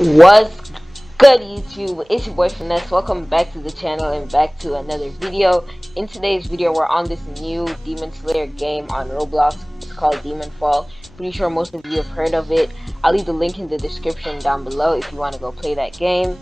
What's good YouTube? It's your boy Finesse. Welcome back to the channel and back to another video. In today's video we're on this new Demon Slayer game on Roblox. It's called Demon Fall. Pretty sure most of you have heard of it. I'll leave the link in the description down below if you want to go play that game.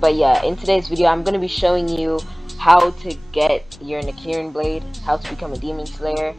But yeah, in today's video I'm going to be showing you how to get your Nichirin Blade, how to become a Demon Slayer,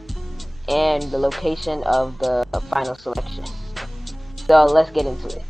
and the location of the final selection. So let's get into it.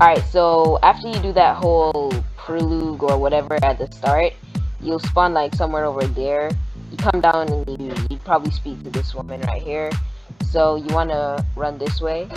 Alright, so after you do that whole prelude or whatever at the start, you'll spawn like somewhere over there. You come down and you, you probably speak to this woman right here. So you want to run this way.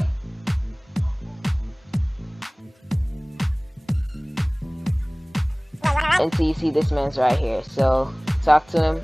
And so you see this man's right here. So talk to him.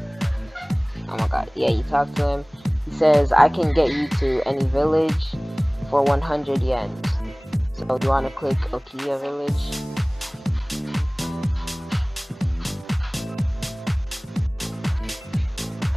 Oh my god, yeah, you talk to him. He says, I can get you to any village for 100 yens. So do you want to click Okiya Village?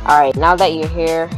Alright, now that you're here,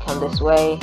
come this way.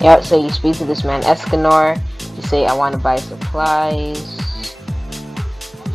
Yep, so you speak to this man Escanor. You say, I want to buy supplies.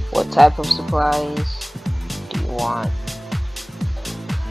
What type of supplies do you want?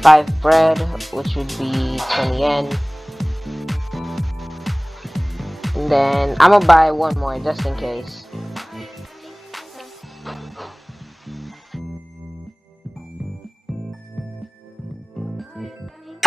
Five bread, which would be 20 yen. And then I'm gonna buy one more just in case.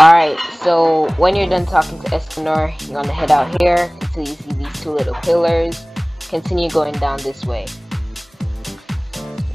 Alright, so when you're done talking to Escanor, you're gonna head out here until you see these two little pillars. Continue going down this way.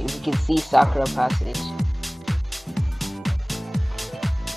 You can see, Sakura Passage.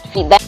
Defeat that.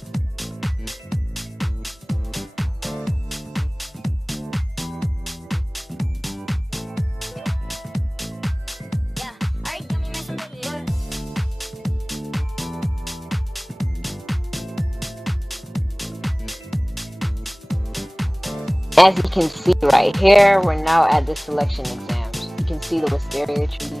As you can see right here, we're now at the selection exams. You can see the wisteria trees.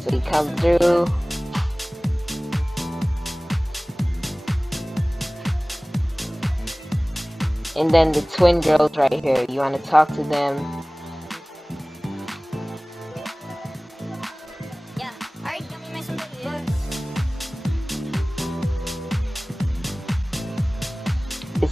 So you come through. And then the twin girls right here. You want to talk to them.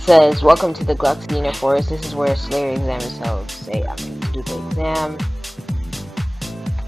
Says, Welcome to the Gloxina Forest. This is where Slayer exam is held. Say, I'm going to do the exam.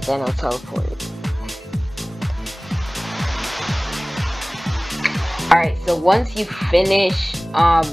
Then I'll teleport. Alright, so once you finish um,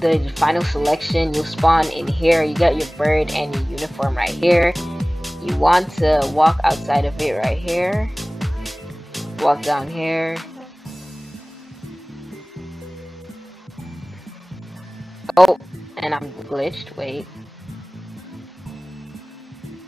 the final selection, you'll spawn in here. You got your bird and your uniform right here. You want to walk outside of it right here. Walk down here. Oh, and I'm glitched. Wait.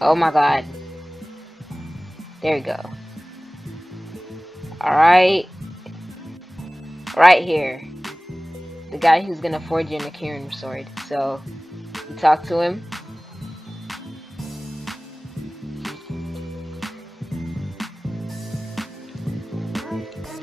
Oh my god. There you go. Alright. Right here. The guy who's gonna forge your Nichirin sword. So, you talk to him.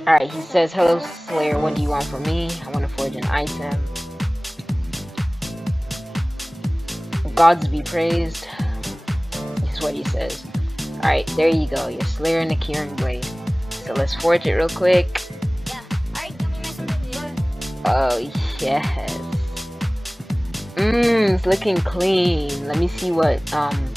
Alright, he says, Hello Slayer, what do you want from me? I want to forge an item. Gods be praised. That's what he says. Alright, there you go. Your Slayer and the Kieran Blade. So let's forge it real quick. Oh, yes. Mmm, it's looking clean. Let me see what, um,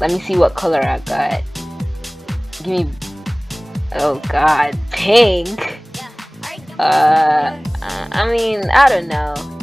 let me see what color I got. Give me, oh god, pink. Uh, I mean, I don't know.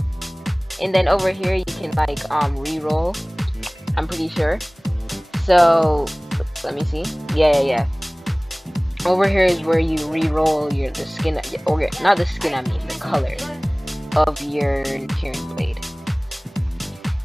And then over here you can like, um, re-roll. I'm pretty sure. So, let me see. Yeah, yeah, yeah over here is where you re-roll your the skin or not the skin I mean the color of your Kieran blade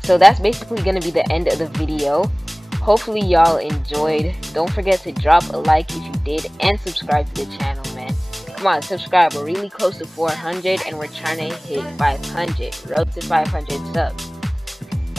so that's basically gonna be the end of the video hopefully y'all enjoyed don't forget to drop a like if you did and subscribe to the channel man come on subscribe. We're really close to 400 and we're trying to hit 500 road to 500 subs.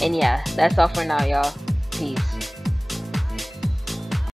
And yeah that's all for now y'all. Peace